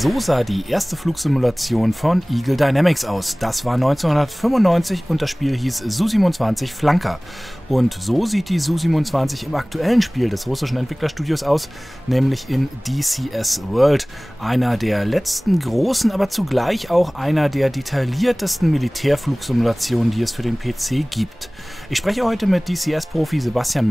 So sah die erste Flugsimulation von Eagle Dynamics aus. Das war 1995 und das Spiel hieß Su-27 Flanker. Und so sieht die Su-27 im aktuellen Spiel des russischen Entwicklerstudios aus, nämlich in DCS World, einer der letzten großen, aber zugleich auch einer der detailliertesten Militärflugsimulationen, die es für den PC gibt. Ich spreche heute mit DCS-Profi Sebastian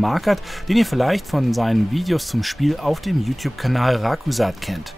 Markert, den ihr vielleicht von seinen Videos zum Spiel auf dem YouTube-Kanal Rakusat kennt.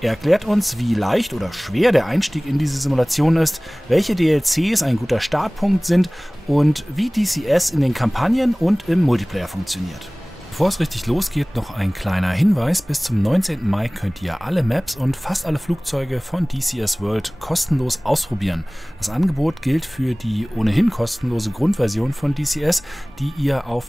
Er erklärt uns, wie leicht oder schwer der Einstieg in diese Simulation ist, welche DLCs ein guter Startpunkt sind und wie DCS in den Kampagnen und im Multiplayer funktioniert. Bevor es richtig losgeht, noch ein kleiner Hinweis. Bis zum 19. Mai könnt ihr alle Maps und fast alle Flugzeuge von DCS World kostenlos ausprobieren. Das Angebot gilt für die ohnehin kostenlose Grundversion von DCS, die ihr auf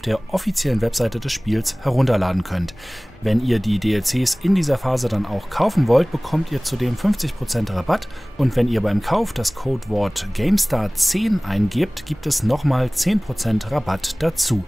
der offiziellen Webseite des Spiels herunterladen könnt. Wenn ihr die DLCs in dieser Phase dann auch kaufen wollt, bekommt ihr zudem 50% Rabatt und wenn ihr beim Kauf das Codewort GameStar10 eingebt, gibt es nochmal 10% Rabatt dazu.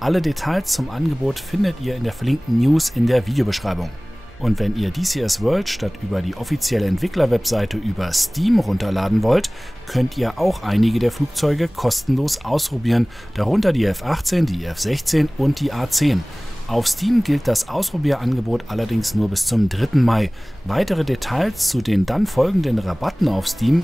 Alle Details zum Angebot findet ihr in der verlinkten News in der Videobeschreibung. Und wenn ihr DCS World statt über die offizielle Entwicklerwebseite über Steam runterladen wollt, könnt ihr auch einige der Flugzeuge kostenlos ausprobieren, darunter die F-18, die F-16 und die A-10. Auf Steam gilt das Ausprobierangebot allerdings nur bis zum 3. Mai. Weitere Details zu den dann folgenden Rabatten auf Steam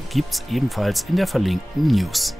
gibt's ebenfalls in der verlinkten News.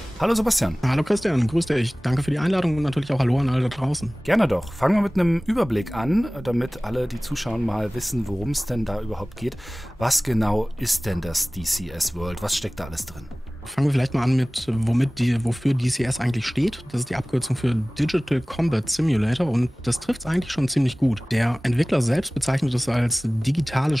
Hallo Sebastian. Hallo Christian, grüß dich. Danke für die Einladung und natürlich auch Hallo an alle da draußen. Gerne doch. Fangen wir mit einem Überblick an, damit alle, die zuschauen, mal wissen, worum es denn da überhaupt geht. Was genau ist denn das DCS World? Was steckt da alles drin? Fangen wir vielleicht mal an mit, womit die, wofür DCS eigentlich steht. Das ist die Abkürzung für Digital Combat Simulator und das trifft es eigentlich schon ziemlich gut. Der Entwickler selbst bezeichnet es als digitales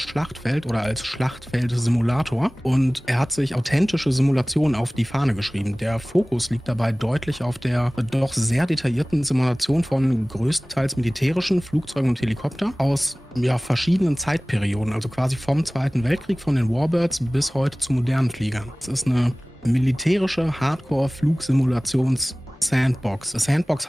Schlachtfeld oder als Schlachtfeld-Simulator und er hat sich authentische Simulationen auf die Fahne geschrieben. Der Fokus liegt dabei deutlich auf der doch sehr detaillierten Simulation von größtenteils militärischen Flugzeugen und Helikoptern aus ja, verschiedenen Zeitperioden, also quasi vom Zweiten Weltkrieg, von den Warbirds bis heute zu modernen Fliegern. Es ist eine militärische Hardcore-Flugsimulations- Sandbox. Sandbox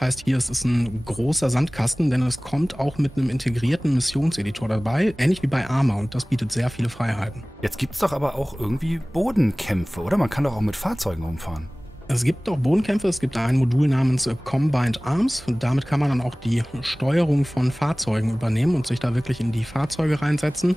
heißt hier, es ist ein großer Sandkasten, denn es kommt auch mit einem integrierten Missionseditor dabei, ähnlich wie bei Arma und das bietet sehr viele Freiheiten. Jetzt gibt es doch aber auch irgendwie Bodenkämpfe, oder? Man kann doch auch mit Fahrzeugen rumfahren. Es gibt auch Bodenkämpfe, es gibt ein Modul namens Combined Arms und damit kann man dann auch die Steuerung von Fahrzeugen übernehmen und sich da wirklich in die Fahrzeuge reinsetzen.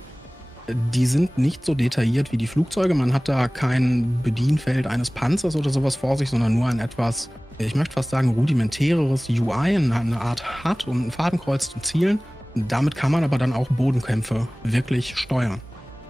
Die sind nicht so detailliert wie die Flugzeuge. Man hat da kein Bedienfeld eines Panzers oder sowas vor sich, sondern nur ein etwas, ich möchte fast sagen, rudimentäreres UI, eine Art HUD und ein Fadenkreuz zu zielen. Damit kann man aber dann auch Bodenkämpfe wirklich steuern.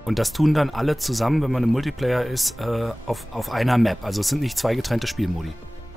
Und das tun dann alle zusammen, wenn man im Multiplayer ist, äh, auf, auf einer Map. Also es sind nicht zwei getrennte Spielmodi.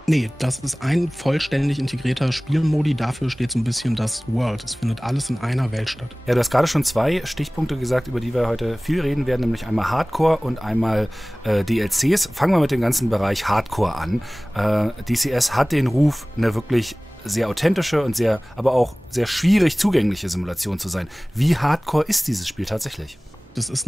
Nee, das ist ein vollständig integrierter Spielmodi. Dafür steht so ein bisschen das World. Es findet alles in einer Welt statt. Ja, du hast gerade schon zwei Stichpunkte gesagt, über die wir heute viel reden werden, nämlich einmal Hardcore und einmal äh, DLCs. Fangen wir mit dem ganzen Bereich Hardcore an. Äh, DCS hat den Ruf, eine wirklich sehr authentische und sehr, aber auch sehr schwierig zugängliche Simulation zu sein. Wie hardcore ist dieses Spiel tatsächlich? Das ist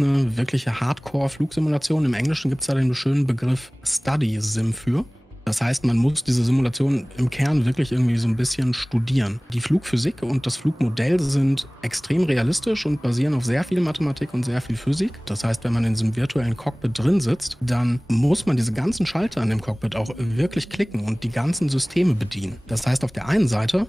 eine wirkliche Hardcore-Flugsimulation. Im Englischen gibt es da den schönen Begriff Study Sim für. Das heißt, man muss diese Simulation im Kern wirklich irgendwie so ein bisschen studieren. Die Flugphysik und das Flugmodell sind extrem realistisch und basieren auf sehr viel Mathematik und sehr viel Physik. Das heißt, wenn man in diesem virtuellen Cockpit drin sitzt, dann muss man diese ganzen Schalter an dem Cockpit auch wirklich klicken und die ganzen Systeme bedienen. Das heißt, auf der einen Seite,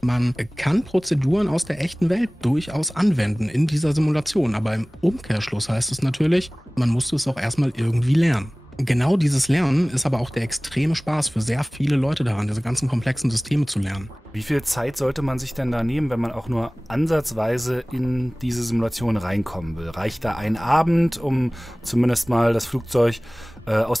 man kann Prozeduren aus der echten Welt durchaus anwenden in dieser Simulation, aber im Umkehrschluss heißt es natürlich, man muss es auch erstmal irgendwie lernen. Genau dieses Lernen ist aber auch der extreme Spaß für sehr viele Leute daran, diese ganzen komplexen Systeme zu lernen. Wie viel Zeit sollte man sich denn da nehmen, wenn man auch nur ansatzweise in diese Simulation reinkommen will? Reicht da ein Abend, um zumindest mal das Flugzeug äh, aus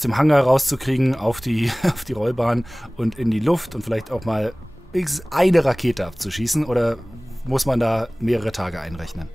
dem Hangar rauszukriegen, auf die, auf die Rollbahn und in die Luft und vielleicht auch mal eine Rakete abzuschießen? Oder muss man da mehrere Tage einrechnen?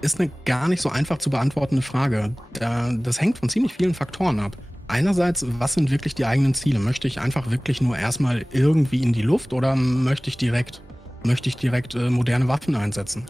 Ist eine gar nicht so einfach zu beantwortende Frage. Das hängt von ziemlich vielen Faktoren ab. Einerseits, was sind wirklich die eigenen Ziele? Möchte ich einfach wirklich nur erstmal irgendwie in die Luft oder möchte ich direkt, möchte ich direkt äh, moderne Waffen einsetzen?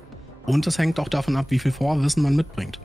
Und es hängt auch davon ab, wie viel Vorwissen man mitbringt.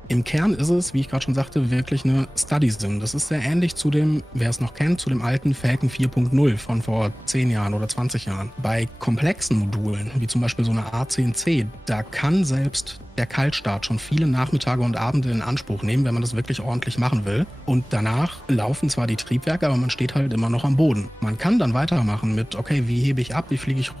Im Kern ist es, wie ich gerade schon sagte, wirklich eine Study Sim. Das ist sehr ähnlich zu dem, wer es noch kennt, zu dem alten Falcon 4.0 von vor 10 Jahren oder 20 Jahren. Bei komplexen Modulen, wie zum Beispiel so eine A10C, da kann selbst der Kaltstart schon viele Nachmittage und Abende in Anspruch nehmen, wenn man das wirklich ordentlich machen will. Und danach laufen zwar die Triebwerke, aber man steht halt immer noch am Boden. Man kann dann weitermachen mit, okay, wie hebe ich ab, wie fliege ich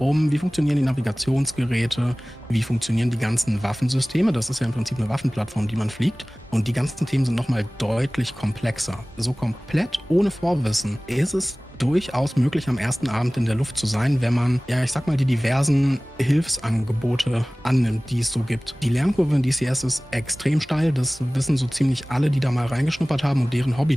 rum, wie funktionieren die Navigationsgeräte, wie funktionieren die ganzen Waffensysteme. Das ist ja im Prinzip eine Waffenplattform, die man fliegt. Und die ganzen Themen sind nochmal deutlich komplexer. So komplett ohne Vorwissen ist es durchaus möglich, am ersten Abend in der Luft zu sein, wenn man, ja, ich sag mal, die diversen Hilfsangebote annimmt, die es so gibt. Die Lernkurve in DCS ist extrem steil. Das wissen so ziemlich alle, die da mal reingeschnuppert haben und deren Hobby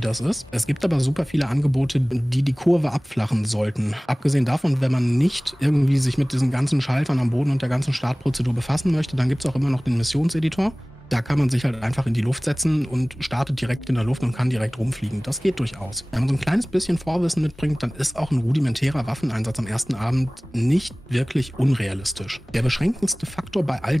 das ist. Es gibt aber super viele Angebote, die die Kurve abflachen sollten. Abgesehen davon, wenn man nicht irgendwie sich mit diesen ganzen Schaltern am Boden und der ganzen Startprozedur befassen möchte, dann gibt es auch immer noch den Missionseditor. Da kann man sich halt einfach in die Luft setzen und startet direkt in der Luft und kann direkt rumfliegen. Das geht durchaus. Wenn man so ein kleines bisschen Vorwissen mitbringt, dann ist auch ein rudimentärer Waffeneinsatz am ersten Abend nicht wirklich unrealistisch. Der beschränkendste Faktor bei all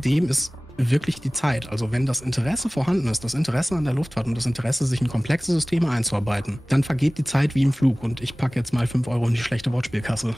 dem ist wirklich die Zeit. Also wenn das Interesse vorhanden ist, das Interesse an der Luftfahrt und das Interesse, sich in komplexe Systeme einzuarbeiten, dann vergeht die Zeit wie im Flug. Und ich packe jetzt mal 5 Euro in die schlechte Wortspielkasse.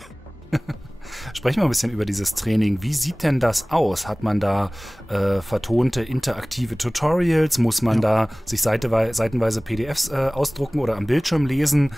Sprechen wir ein bisschen über dieses Training. Wie sieht denn das aus? Hat man da äh, vertonte interaktive Tutorials? Muss man ja. da sich seitenweise PDFs äh, ausdrucken oder am Bildschirm lesen?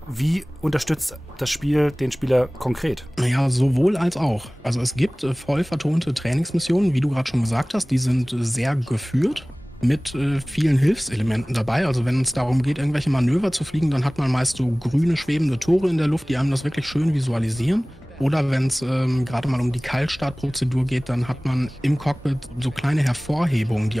Wie unterstützt das Spiel den Spieler konkret? Naja, sowohl als auch. Also es gibt äh, voll vertonte Trainingsmissionen, wie du gerade schon gesagt hast, die sind äh, sehr geführt mit äh, vielen Hilfselementen dabei. Also wenn es darum geht, irgendwelche Manöver zu fliegen, dann hat man meist so grüne schwebende Tore in der Luft, die einem das wirklich schön visualisieren. Oder wenn es ähm, gerade mal um die Kaltstartprozedur geht, dann hat man im Cockpit so kleine Hervorhebungen, die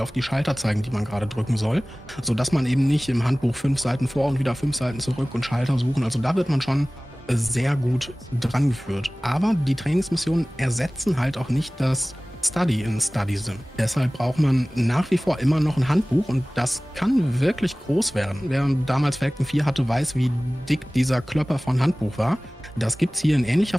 auf die Schalter zeigen, die man gerade drücken soll, sodass man eben nicht im Handbuch fünf Seiten vor und wieder fünf Seiten zurück und Schalter suchen. Also da wird man schon äh, sehr gut dran geführt. Aber die Trainingsmissionen ersetzen halt auch nicht das Study in StudySim. Deshalb braucht man nach wie vor immer noch ein Handbuch und das kann wirklich groß werden. Wer damals Falcon 4 hatte, weiß, wie dick dieser Klöpper von Handbuch war. Das gibt es hier in ähnlicher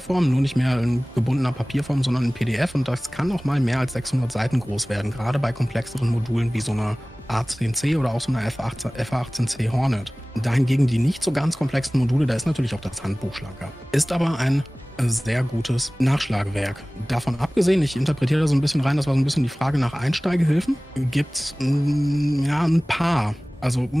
Form, nur nicht mehr in gebundener Papierform, sondern in PDF und das kann auch mal mehr als 600 Seiten groß werden, gerade bei komplexeren Modulen wie so einer A10C oder auch so einer F18C Hornet. Dahingegen die nicht so ganz komplexen Module, da ist natürlich auch das Handbuch schlanker. Ist aber ein sehr gutes Nachschlagewerk. Davon abgesehen, ich interpretiere da so ein bisschen rein, das war so ein bisschen die Frage nach Einsteigehilfen, gibt es mm, ja ein paar. Also um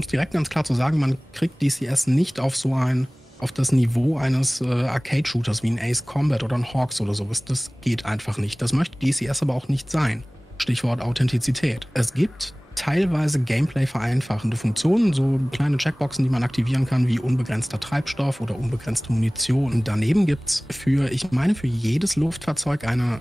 es direkt ganz klar zu sagen, man kriegt DCS nicht auf so ein auf das Niveau eines äh, Arcade-Shooters wie ein Ace Combat oder ein Hawks oder sowas. Das geht einfach nicht. Das möchte DCS aber auch nicht sein. Stichwort Authentizität. Es gibt teilweise Gameplay vereinfachende Funktionen, so kleine Checkboxen, die man aktivieren kann, wie unbegrenzter Treibstoff oder unbegrenzte Munition. Daneben gibt es für, ich meine, für jedes Luftfahrzeug eine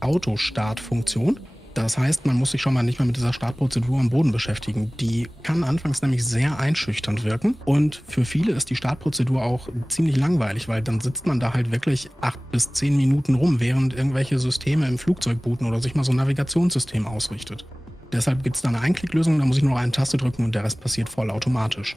Autostartfunktion. Das heißt, man muss sich schon mal nicht mehr mit dieser Startprozedur am Boden beschäftigen. Die kann anfangs nämlich sehr einschüchternd wirken und für viele ist die Startprozedur auch ziemlich langweilig, weil dann sitzt man da halt wirklich acht bis zehn Minuten rum, während irgendwelche Systeme im Flugzeug booten oder sich mal so ein Navigationssystem ausrichtet. Deshalb gibt es da eine Einklicklösung, da muss ich nur eine Taste drücken und der Rest passiert vollautomatisch.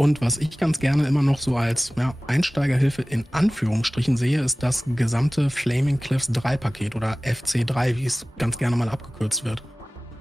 Und was ich ganz gerne immer noch so als ja, Einsteigerhilfe in Anführungsstrichen sehe, ist das gesamte Flaming Cliffs 3 Paket oder FC3, wie es ganz gerne mal abgekürzt wird.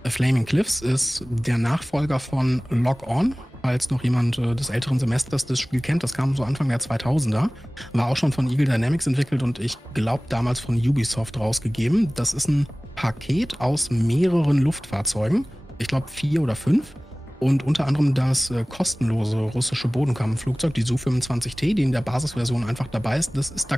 Flaming Cliffs ist der Nachfolger von Log On, falls noch jemand äh, des älteren Semesters das Spiel kennt. Das kam so Anfang der 2000er, war auch schon von Eagle Dynamics entwickelt und ich glaube damals von Ubisoft rausgegeben. Das ist ein Paket aus mehreren Luftfahrzeugen, ich glaube vier oder fünf. Und unter anderem das äh, kostenlose russische Bodenkampfflugzeug, die Su-25T, die in der Basisversion einfach dabei ist, das ist da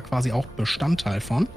quasi auch Bestandteil von.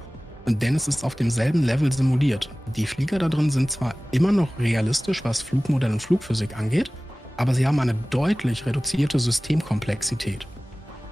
Denn es ist auf demselben Level simuliert. Die Flieger da drin sind zwar immer noch realistisch, was Flugmodell und Flugphysik angeht, aber sie haben eine deutlich reduzierte Systemkomplexität.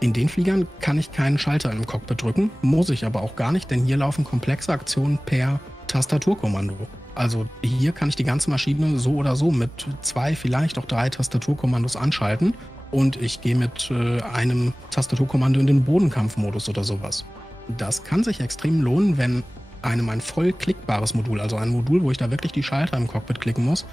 In den Fliegern kann ich keinen Schalter im Cockpit drücken, muss ich aber auch gar nicht, denn hier laufen komplexe Aktionen per Tastaturkommando. Also hier kann ich die ganze Maschine so oder so mit zwei, vielleicht auch drei Tastaturkommandos anschalten und ich gehe mit äh, einem Tastaturkommando in den Bodenkampfmodus oder sowas. Das kann sich extrem lohnen, wenn einem ein voll klickbares Modul, also ein Modul, wo ich da wirklich die Schalter im Cockpit klicken muss,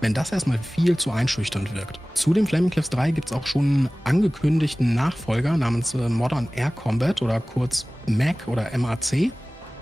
wenn das erstmal viel zu einschüchternd wirkt. Zu dem Flaming Cliffs 3 gibt es auch schon einen angekündigten Nachfolger namens äh, Modern Air Combat oder kurz MAC oder MAC.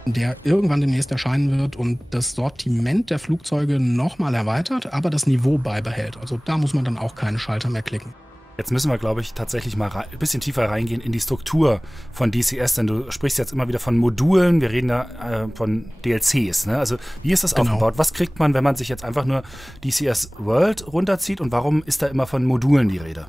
Der irgendwann demnächst erscheinen wird und das Sortiment der Flugzeuge nochmal erweitert, aber das Niveau beibehält. Also da muss man dann auch keine Schalter mehr klicken. Jetzt müssen wir, glaube ich, tatsächlich mal ein bisschen tiefer reingehen in die Struktur von DCS, denn du sprichst jetzt immer wieder von Modulen, wir reden da äh, von DLCs. Ne? Also wie ist das genau. aufgebaut? Was kriegt man, wenn man sich jetzt einfach nur DCS World runterzieht und warum ist da immer von Modulen die Rede?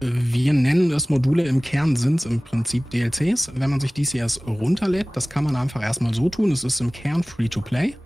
Wir nennen es Module, im Kern sind es im Prinzip DLCs. Wenn man sich DCS runterlädt, das kann man einfach erstmal so tun. Es ist im Kern Free-to-Play,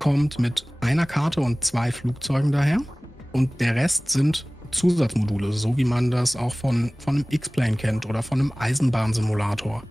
kommt mit einer Karte und zwei Flugzeugen daher. Und der Rest sind Zusatzmodule, so wie man das auch von, von einem X-Plane kennt oder von einem Eisenbahnsimulator.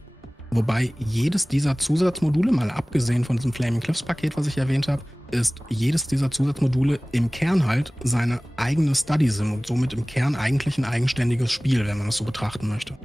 Wobei jedes dieser Zusatzmodule, mal abgesehen von diesem Flaming Cliffs Paket, was ich erwähnt habe, ist jedes dieser Zusatzmodule im Kern halt seine eigene Study Sim und somit im Kern eigentlich ein eigenständiges Spiel, wenn man es so betrachten möchte.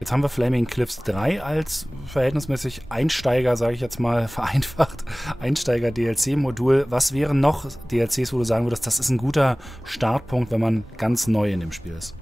Jetzt haben wir Flaming Cliffs 3 als verhältnismäßig Einsteiger, sage ich jetzt mal vereinfacht, Einsteiger-DLC-Modul. Was wären noch DLCs, wo du sagen würdest, das ist ein guter Startpunkt, wenn man ganz neu in dem Spiel ist?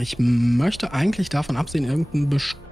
Ich möchte eigentlich davon absehen, irgendein bestimmtes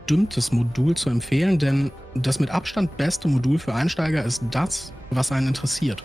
Modul zu empfehlen, denn das mit Abstand beste Modul für Einsteiger ist das, was einen interessiert.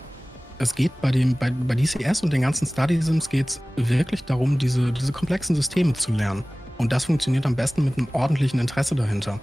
Es geht bei, dem, bei, bei DCS und den ganzen Study Sims geht wirklich darum, diese, diese komplexen Systeme zu lernen. Und das funktioniert am besten mit einem ordentlichen Interesse dahinter.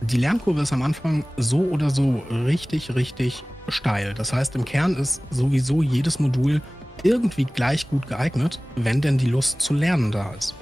Die Lernkurve ist am Anfang so oder so richtig, richtig steil. Das heißt, im Kern ist sowieso jedes Modul irgendwie gleich gut geeignet, wenn denn die Lust zu lernen da ist.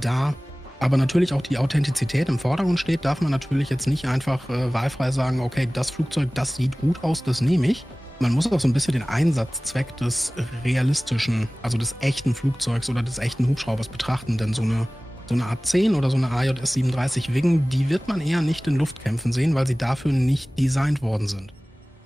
Da aber natürlich auch die Authentizität im Vordergrund steht, darf man natürlich jetzt nicht einfach äh, wahlfrei sagen, okay, das Flugzeug, das sieht gut aus, das nehme ich. Man muss auch so ein bisschen den Einsatzzweck des realistischen, also des echten Flugzeugs oder des echten Hubschraubers betrachten, denn so eine so eine A10 oder so eine AJS 37 Wing, die wird man eher nicht in Luftkämpfen sehen, weil sie dafür nicht designt worden sind.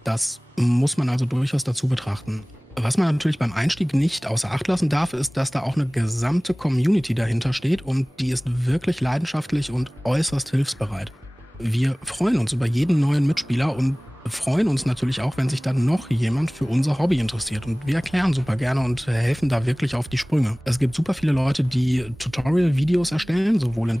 Das muss man also durchaus dazu betrachten. Was man natürlich beim Einstieg nicht außer Acht lassen darf, ist, dass da auch eine gesamte Community dahinter steht und die ist wirklich leidenschaftlich und äußerst hilfsbereit. Wir freuen uns über jeden neuen Mitspieler und freuen uns natürlich auch, wenn sich dann noch jemand für unser Hobby interessiert. Und wir erklären super gerne und helfen da wirklich auf die Sprünge. Es gibt super viele Leute, die Tutorial-Videos erstellen, sowohl in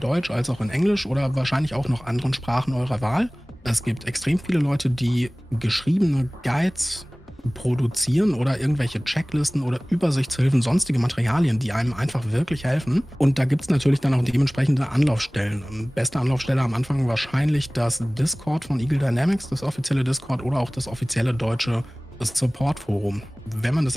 Deutsch als auch in Englisch oder wahrscheinlich auch noch anderen Sprachen eurer Wahl. Es gibt extrem viele Leute, die geschriebene Guides produzieren oder irgendwelche Checklisten oder Übersichtshilfen, sonstige Materialien, die einem einfach wirklich helfen. Und da gibt es natürlich dann auch dementsprechende Anlaufstellen. Beste Anlaufstelle am Anfang wahrscheinlich das Discord von Eagle Dynamics, das offizielle Discord oder auch das offizielle deutsche Support Forum. Wenn man des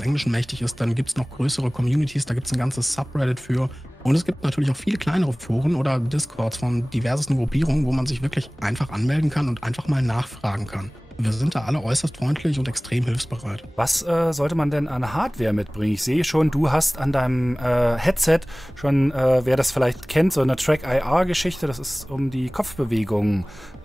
Englischen mächtig ist, dann gibt es noch größere Communities, da gibt es ein ganzes Subreddit für. Und es gibt natürlich auch viele kleinere Foren oder Discords von diversesten Gruppierungen, wo man sich wirklich einfach anmelden kann und einfach mal nachfragen kann. Wir sind da alle äußerst freundlich und extrem hilfsbereit. Was äh, sollte man denn an Hardware mitbringen? Ich sehe schon, du hast an deinem äh, Headset schon, äh, wer das vielleicht kennt, so eine Track-IR-Geschichte. Das ist, um die Kopfbewegungen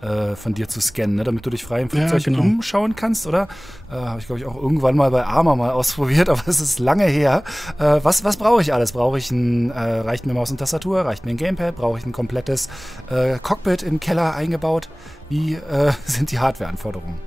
äh, von dir zu scannen, ne? damit du dich frei im Flugzeug ja, genau. umschauen kannst, oder? Äh, Habe ich, glaube ich, auch irgendwann mal bei Arma mal ausprobiert, aber es ist lange her. Äh, was was brauche ich alles? Brauche ich ein, reicht mir Maus und Tastatur? Reicht mir ein Gamepad? Brauche ich ein komplettes Cockpit im Keller eingebaut? Wie sind die Hardware-Anforderungen?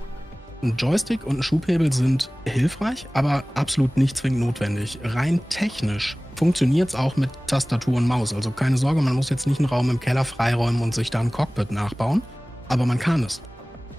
Ein Joystick und ein Schubhebel sind hilfreich, aber absolut nicht zwingend notwendig. Rein technisch funktioniert es auch mit Tastatur und Maus. Also keine Sorge, man muss jetzt nicht einen Raum im Keller freiräumen und sich da ein Cockpit nachbauen, aber man kann es.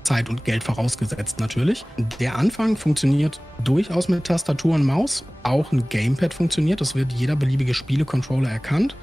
Zeit und Geld vorausgesetzt natürlich. Der Anfang funktioniert durchaus mit Tastatur und Maus. Auch ein Gamepad funktioniert. Das wird jeder beliebige Spielecontroller erkannt.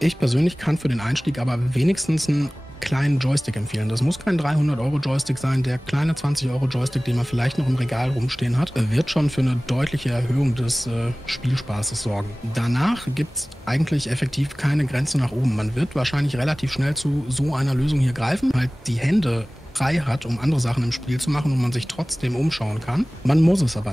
Ich persönlich kann für den Einstieg aber wenigstens ein kleinen Joystick empfehlen. Das muss kein 300-Euro-Joystick sein. Der kleine 20-Euro-Joystick, den man vielleicht noch im Regal rumstehen hat, wird schon für eine deutliche Erhöhung des äh, Spielspaßes sorgen. Danach gibt es eigentlich effektiv keine Grenze nach oben. Man wird wahrscheinlich relativ schnell zu so einer Lösung hier greifen. Halt die Hände frei hat, um andere Sachen im Spiel zu machen und man sich trotzdem umschauen kann. Man muss es aber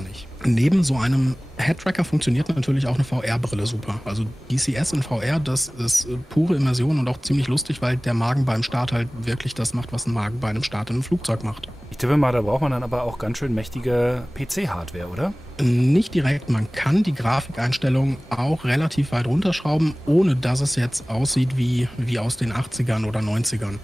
nicht. Neben so einem Headtracker funktioniert natürlich auch eine VR-Brille super. Also DCS in VR, das ist äh, pure Immersion und auch ziemlich lustig, weil der Magen beim Start halt wirklich das macht, was ein Magen bei einem Start in einem Flugzeug macht. Ich tippe mal, da braucht man dann aber auch ganz schön mächtige PC-Hardware, oder? Nicht direkt. Man kann die Grafikeinstellungen auch relativ weit runterschrauben, ohne dass es jetzt aussieht wie, wie aus den 80ern oder 90ern.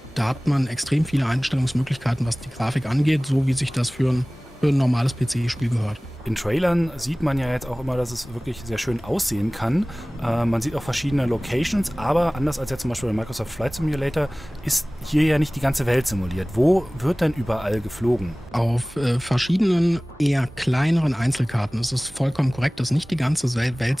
Da hat man extrem viele Einstellungsmöglichkeiten, was die Grafik angeht, so wie sich das für ein, für ein normales PC-Spiel gehört. In Trailern sieht man ja jetzt auch immer, dass es wirklich sehr schön aussehen kann. Äh, man sieht auch verschiedene Locations, aber anders als ja zum Beispiel der Microsoft Flight Simulator ist hier ja nicht die ganze Welt simuliert. Wo wird denn überall geflogen? Auf äh, verschiedenen eher kleineren Einzelkarten ist es vollkommen korrekt, dass nicht die ganze Welt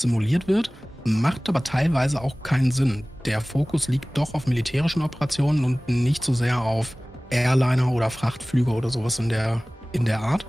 simuliert wird, macht aber teilweise auch keinen Sinn. Der Fokus liegt doch auf militärischen Operationen und nicht so sehr auf Airliner oder Frachtflüge oder sowas in der, in der Art.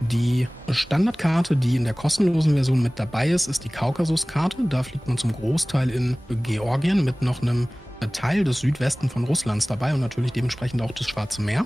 Die Standardkarte, die in der kostenlosen Version mit dabei ist, ist die Kaukasus-Karte. Da fliegt man zum Großteil in Georgien mit noch einem Teil des Südwesten von Russlands dabei und natürlich dementsprechend auch das Schwarze Meer.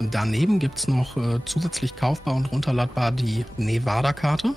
Daneben gibt es noch äh, zusätzlich kaufbar und runterladbar die Nevada-Karte.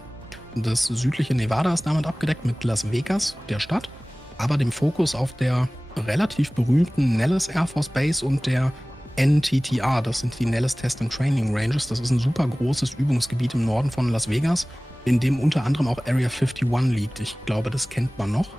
Das südliche Nevada ist damit abgedeckt mit Las Vegas, der Stadt, aber dem Fokus auf der relativ berühmten Nellis Air Force Base und der NTTR, das sind die Nellis Test and Training Ranges. Das ist ein super großes Übungsgebiet im Norden von Las Vegas, in dem unter anderem auch Area 51 liegt. Ich glaube, das kennt man noch.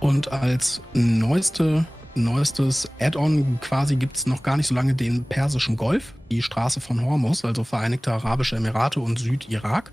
Und als neueste, neuestes Add-on quasi gibt es noch gar nicht so lange den Persischen Golf, die Straße von Hormuz, also Vereinigte Arabische Emirate und Südirak.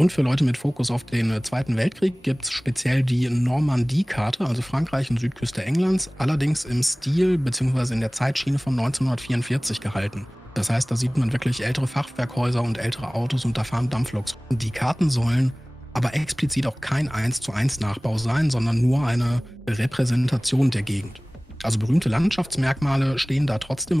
Und für Leute mit Fokus auf den äh, Zweiten Weltkrieg gibt es speziell die Normandie-Karte, also Frankreich und Südküste Englands, allerdings im Stil bzw. in der Zeitschiene von 1944 gehalten. Das heißt, da sieht man wirklich ältere Fachwerkhäuser und ältere Autos und da fahren Dampfloks. Die Karten sollen aber explizit auch kein 1 zu 1 Nachbau sein, sondern nur eine Repräsentation der Gegend. Also berühmte Landschaftsmerkmale stehen da trotzdem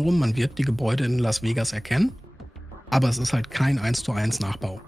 rum, man wird die Gebäude in Las Vegas erkennen, aber es ist halt kein 1 zu 1 Nachbau.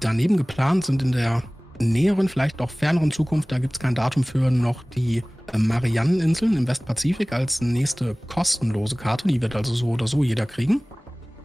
Daneben geplant sind in der näheren, vielleicht auch ferneren Zukunft, da gibt es kein Datum für, noch die äh, Marianneninseln im Westpazifik als nächste kostenlose Karte. Die wird also so oder so jeder kriegen.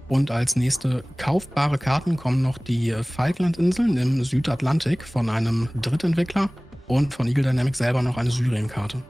Und als nächste kaufbare Karten kommen noch die äh, Falklandinseln im Südatlantik von einem Drittentwickler und von Eagle Dynamics selber noch eine Syrien-Karte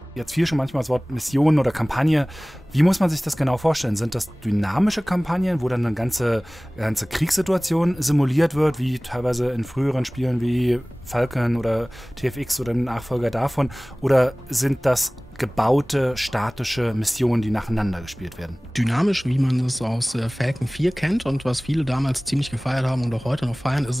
jetzt fiel schon manchmal das Wort Mission oder Kampagne. Wie muss man sich das genau vorstellen? Sind das dynamische Kampagnen, wo dann eine ganze, ganze Kriegssituation simuliert wird, wie teilweise in früheren Spielen wie Falcon oder TFX oder ein Nachfolger davon? Oder sind das gebaute, statische Missionen, die nacheinander gespielt werden. Dynamisch, wie man es aus äh, Falcon 4 kennt und was viele damals ziemlich gefeiert haben und auch heute noch feiern, ist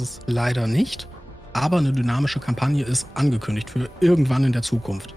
es leider nicht. Aber eine dynamische Kampagne ist angekündigt für irgendwann in der Zukunft.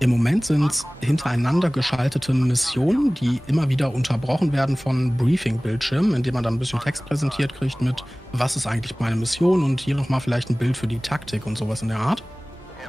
Im Moment sind es hintereinander geschaltete Missionen, die immer wieder unterbrochen werden von Briefing-Bildschirmen, indem man dann ein bisschen Text präsentiert kriegt mit, was ist eigentlich meine Mission und hier nochmal vielleicht ein Bild für die Taktik und sowas in der Art.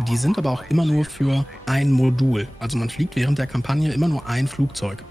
Die sind aber auch immer nur für ein Modul. Also man fliegt während der Kampagne immer nur ein Flugzeug.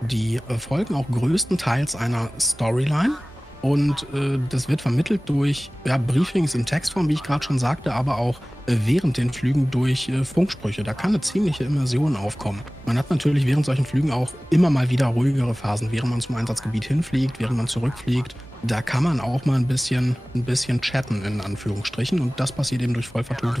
Die folgen auch größtenteils einer Storyline, und äh, das wird vermittelt durch ja, Briefings in Textform, wie ich gerade schon sagte, aber auch äh, während den Flügen durch äh, Funksprüche. Da kann eine ziemliche Immersion aufkommen. Man hat natürlich während solchen Flügen auch immer mal wieder ruhigere Phasen, während man zum Einsatzgebiet hinfliegt, während man zurückfliegt. Da kann man auch mal ein bisschen, ein bisschen chatten, in Anführungsstrichen. Und das passiert eben durch voll vertonte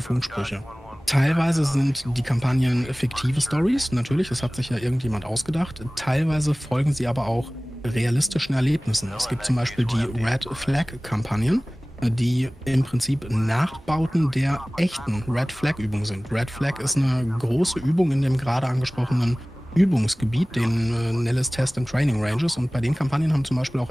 Funksprüche. Teilweise sind die Kampagnen fiktive Stories, natürlich, das hat sich ja irgendjemand ausgedacht. Teilweise folgen sie aber auch realistischen Erlebnissen. Es gibt zum Beispiel die Red Flag-Kampagnen, die im Prinzip Nachbauten der echten Red Flag-Übungen sind. Red Flag ist eine große Übung in dem gerade angesprochenen Übungsgebiet, den äh, Nellis Test and Training Ranges. Und bei den Kampagnen haben zum Beispiel auch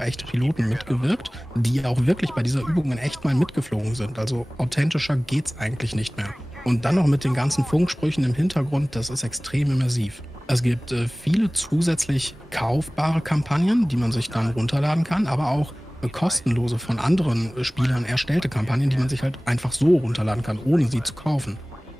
echte Piloten mitgewirkt, die auch wirklich bei dieser Übung in echt mal mitgeflogen sind. Also authentischer geht's eigentlich nicht mehr. Und dann noch mit den ganzen Funksprüchen im Hintergrund, das ist extrem immersiv. Es gibt äh, viele zusätzlich kaufbare Kampagnen, die man sich dann runterladen kann, aber auch äh, kostenlose von anderen äh, Spielern erstellte Kampagnen, die man sich halt einfach so runterladen kann, ohne sie zu kaufen.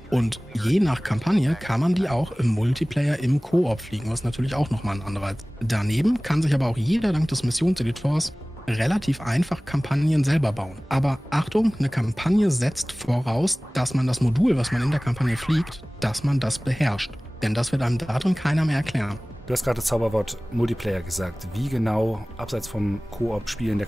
Und je nach Kampagne kann man die auch im Multiplayer im Koop fliegen, was natürlich auch nochmal ein Anreiz. Daneben kann sich aber auch jeder dank des Missionseditors relativ einfach Kampagnen selber bauen. Aber Achtung, eine Kampagne setzt voraus, dass man das Modul, was man in der Kampagne fliegt, dass man das beherrscht. Denn das wird einem darin keiner mehr erklären. Du hast gerade das Zauberwort Multiplayer gesagt. Wie genau, abseits vom Koop-Spielen der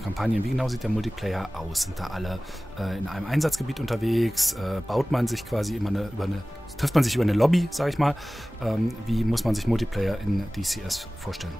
Kampagnen, wie genau sieht der Multiplayer aus? Sind da alle äh, in einem Einsatzgebiet unterwegs? Äh, baut man sich quasi immer eine, über eine, trifft man sich über eine Lobby, sag ich mal? Ähm, wie muss man sich Multiplayer in DCS vorstellen?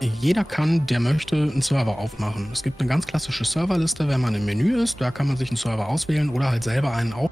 Jeder kann, der möchte, einen Server aufmachen. Es gibt eine ganz klassische Serverliste, wenn man im Menü ist. Da kann man sich einen Server auswählen oder halt selber einen auf.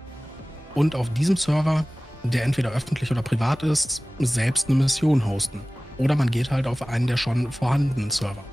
Und auf diesem Server der entweder öffentlich oder privat ist, selbst eine Mission hosten. Oder man geht halt auf einen der schon vorhandenen Server.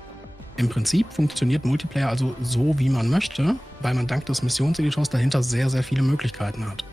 Im Prinzip funktioniert Multiplayer also so, wie man möchte, weil man dank des Missionseditors dahinter sehr, sehr viele Möglichkeiten hat.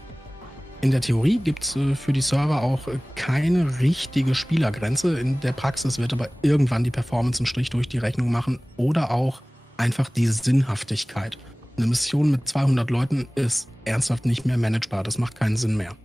In der Theorie gibt es äh, für die Server auch keine richtige Spielergrenze. In der Praxis wird aber irgendwann die Performance einen Strich durch die Rechnung machen oder auch einfach die Sinnhaftigkeit. Eine Mission mit 200 Leuten ist ernsthaft nicht mehr managebar. Das macht keinen Sinn mehr.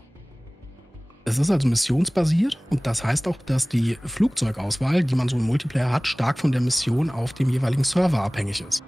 Es ist also missionsbasiert und das heißt auch, dass die Flugzeugauswahl, die man so im Multiplayer hat, stark von der Mission auf dem jeweiligen Server abhängig ist.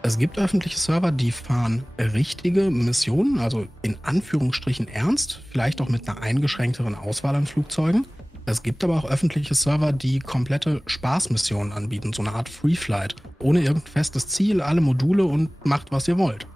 Es gibt öffentliche Server, die fahren richtige Missionen, also in Anführungsstrichen ernst, vielleicht auch mit einer eingeschränkteren Auswahl an Flugzeugen. Es gibt aber auch öffentliche Server, die komplette Spaßmissionen anbieten, so eine Art Free Flight, ohne irgendein festes Ziel, alle Module und macht, was ihr wollt.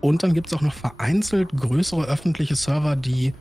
Und dann gibt es auch noch vereinzelt größere öffentliche Server, die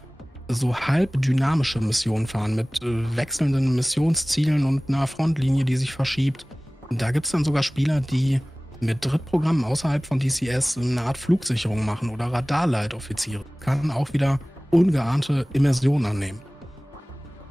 so halb dynamische Missionen fahren mit äh, wechselnden Missionszielen und einer Frontlinie, die sich verschiebt. Da gibt es dann sogar Spieler, die mit Drittprogrammen außerhalb von DCS eine Art Flugsicherung machen oder Radarleitoffiziere. Kann auch wieder ungeahnte Immersion annehmen.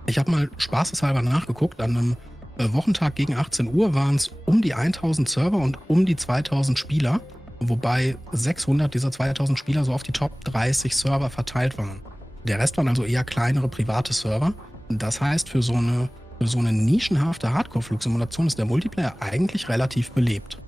Ich habe mal spaßeshalber nachgeguckt, an einem äh, Wochentag gegen 18 Uhr waren es um die 1000 Server und um die 2000 Spieler, wobei 600 dieser 2000 Spieler so auf die Top 30 Server verteilt waren. Der Rest waren also eher kleinere private Server. Das heißt, für so eine, für so eine nischenhafte Hardcore-Flugsimulation ist der Multiplayer eigentlich relativ belebt.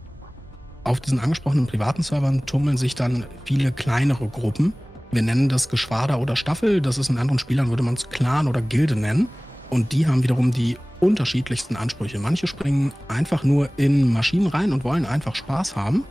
Auf diesen angesprochenen privaten Servern tummeln sich dann viele kleinere Gruppen. Wir nennen das Geschwader oder Staffel. Das ist in anderen Spielern, würde man es Clan oder Gilde nennen. Und die haben wiederum die unterschiedlichsten Ansprüche. Manche springen einfach nur in Maschinen rein und wollen einfach Spaß haben.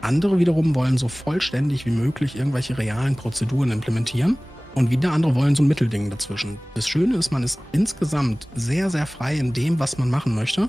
Andere wiederum wollen so vollständig wie möglich irgendwelche realen Prozeduren implementieren. Und wieder andere wollen so ein Mittelding dazwischen. Das Schöne ist, man ist insgesamt sehr, sehr frei in dem, was man machen möchte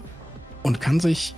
und kann sich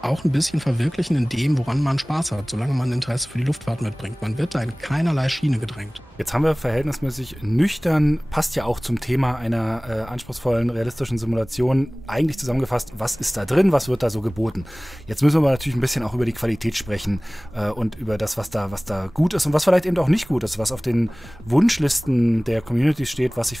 auch ein bisschen verwirklichen in dem, woran man Spaß hat, solange man Interesse für die Luftfahrt mitbringt. Man wird da in keinerlei Schiene gedrängt. Jetzt haben wir verhältnismäßig nüchtern, passt ja auch zum Thema einer äh, anspruchsvollen, realistischen Simulation, eigentlich zusammengefasst, was ist da drin, was wird da so geboten. Jetzt müssen wir natürlich ein bisschen auch über die Qualität sprechen äh, und über das, was da, was da gut ist und was vielleicht eben auch nicht gut ist, was auf den Wunschlisten der Community steht, was sich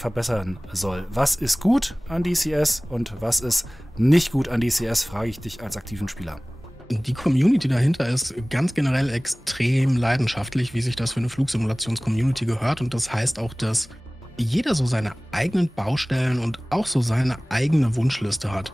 verbessern soll. Was ist gut an DCS und was ist nicht gut an DCS, frage ich dich als aktiven Spieler. Die Community dahinter ist ganz generell extrem leidenschaftlich, wie sich das für eine Flugsimulations-Community gehört. Und das heißt auch, dass jeder so seine eigenen Baustellen und auch so seine eigene Wunschliste hat.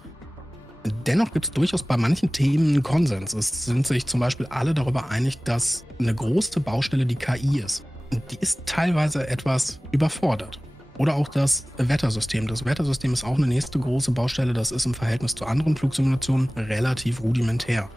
Dennoch gibt es durchaus bei manchen Themen einen Konsens. Es sind sich zum Beispiel alle darüber einig, dass eine große Baustelle die KI ist. Die ist teilweise etwas überfordert. Oder auch das Wettersystem. Das Wettersystem ist auch eine nächste große Baustelle. Das ist im Verhältnis zu anderen Flugsimulationen relativ rudimentär.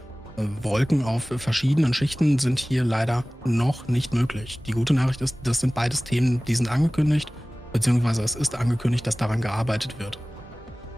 Wolken auf verschiedenen Schichten sind hier leider noch nicht möglich. Die gute Nachricht ist, das sind beides Themen, die sind angekündigt, beziehungsweise es ist angekündigt, dass daran gearbeitet wird.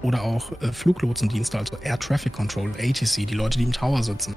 Oder auch äh, Fluglotsendienste, also Air Traffic Control, ATC, die Leute, die im Tower sitzen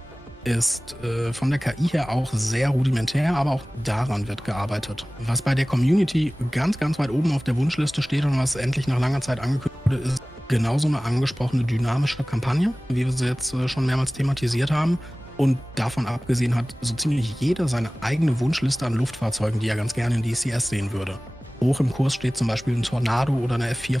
ist äh, von der KI her auch sehr rudimentär, aber auch daran wird gearbeitet. Was bei der Community ganz, ganz weit oben auf der Wunschliste steht und was endlich nach langer Zeit angekündigt wurde, ist genauso eine angesprochene dynamische Kampagne, wie wir sie jetzt äh, schon mehrmals thematisiert haben. Und davon abgesehen hat so ziemlich jeder seine eigene Wunschliste an Luftfahrzeugen, die er ganz gerne in DCS sehen würde. Hoch im Kurs steht zum Beispiel ein Tornado oder eine F4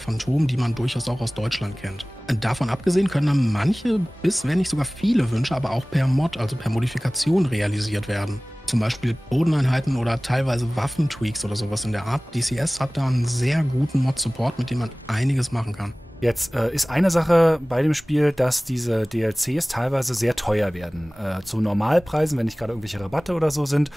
Phantom, die man durchaus auch aus Deutschland kennt. Davon abgesehen können dann manche, bis wenn nicht sogar viele Wünsche, aber auch per Mod, also per Modifikation realisiert werden. Zum Beispiel Bodeneinheiten oder teilweise Waffentweaks oder sowas in der Art. DCS hat da einen sehr guten Mod-Support, mit dem man einiges machen kann. Jetzt äh, ist eine Sache bei dem Spiel, dass diese DLCs teilweise sehr teuer werden. Äh, zu Normalpreisen, wenn nicht gerade irgendwelche Rabatte oder so sind,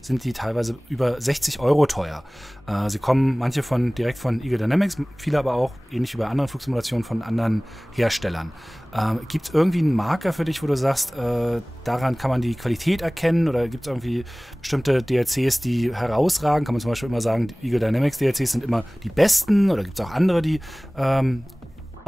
sind die teilweise über 60 Euro teuer. Äh, sie kommen manche von direkt von Eagle Dynamics, viele aber auch, ähnlich wie bei anderen Flugsimulationen, von anderen Herstellern. Ähm, gibt es irgendwie einen Marker für dich, wo du sagst, äh, daran kann man die Qualität erkennen oder gibt es irgendwie bestimmte DLCs, die herausragen? Kann man zum Beispiel immer sagen, die Eagle Dynamics DLCs sind immer die besten oder gibt es auch andere, die ähm,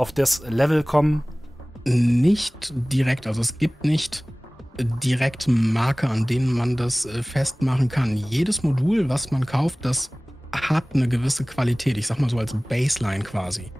auf das Level kommen? Nicht direkt. Also es gibt nicht direkt Marker, an denen man das äh, festmachen kann. Jedes Modul, was man kauft, das hat eine gewisse Qualität. Ich sag mal so als Baseline quasi.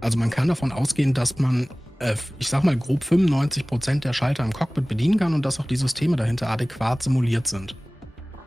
Also man kann davon ausgehen, dass man, äh, ich sag mal grob 95% der Schalter im Cockpit bedienen kann und dass auch die Systeme dahinter adäquat simuliert sind.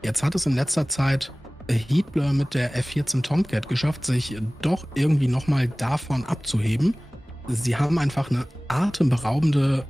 Jetzt hat es in letzter Zeit Heatblur mit der F14 Tomcat geschafft, sich doch irgendwie nochmal davon abzuheben sie haben einfach eine atemberaubende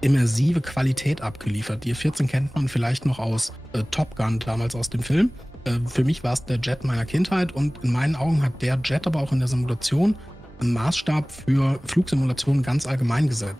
immersive Qualität abgeliefert. Die 14 kennt man vielleicht noch aus äh, Top Gun, damals aus dem Film. Äh, für mich war es der Jet meiner Kindheit und in meinen Augen hat der Jet aber auch in der Simulation einen Maßstab für Flugsimulationen ganz allgemein gesetzt.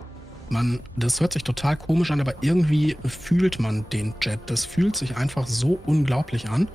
Man, das hört sich total komisch an, aber irgendwie fühlt man den Jet. Das fühlt sich einfach so unglaublich an.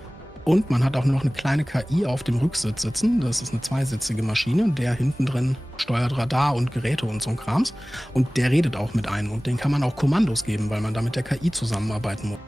Und man hat auch noch eine kleine KI auf dem Rücksitz sitzen. Das ist eine zweisitzige Maschine. Der hinten drin steuert Radar und Geräte und so ein Krams. Und der redet auch mit einem. Und den kann man auch Kommandos geben, weil man da mit der KI zusammenarbeiten muss.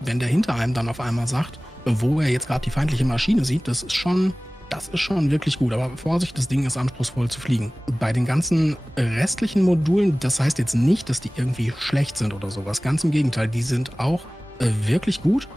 Wenn der hinter einem dann auf einmal sagt, wo er jetzt gerade die feindliche Maschine sieht, das ist schon, das ist schon wirklich gut. Aber Vorsicht, das Ding ist anspruchsvoll zu fliegen. Bei den ganzen restlichen Modulen, das heißt jetzt nicht, dass die irgendwie schlecht sind oder sowas. Ganz im Gegenteil, die sind auch äh, wirklich gut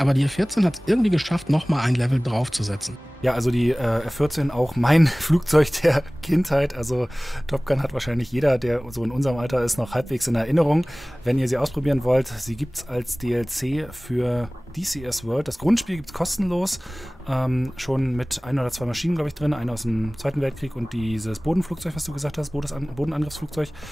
aber die F-14 hat es irgendwie geschafft, nochmal ein Level draufzusetzen. Ja, also die äh, F-14 auch mein Flugzeug der Kindheit. Also Top Gun hat wahrscheinlich jeder, der so in unserem Alter ist, noch halbwegs in Erinnerung. Wenn ihr sie ausprobieren wollt, sie gibt es als DLC für DCS World. Das Grundspiel gibt es kostenlos. Ähm, schon mit ein oder zwei Maschinen, glaube ich, drin. Eine aus dem Zweiten Weltkrieg und dieses Bodenflugzeug, was du gesagt hast, Bodenangriffsflugzeug.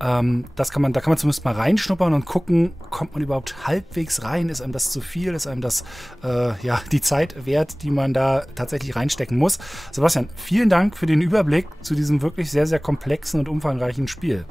Ähm, das kann man, da kann man zumindest mal reinschnuppern und gucken, kommt man überhaupt halbwegs rein? Ist einem das zu viel? Ist einem das äh, ja, die Zeit wert, die man da tatsächlich reinstecken muss? Sebastian, vielen Dank für den Überblick zu diesem wirklich sehr, sehr komplexen und umfangreichen Spiel.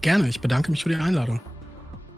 Gerne, ich bedanke mich für die Einladung.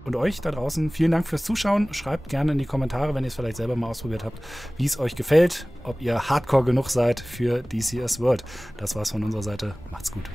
Und euch da draußen, vielen Dank fürs Zuschauen. Schreibt gerne in die Kommentare, wenn ihr es vielleicht selber mal ausprobiert habt, wie es euch gefällt, ob ihr hardcore genug seid für DCS World. Das war's von unserer Seite. Macht's gut.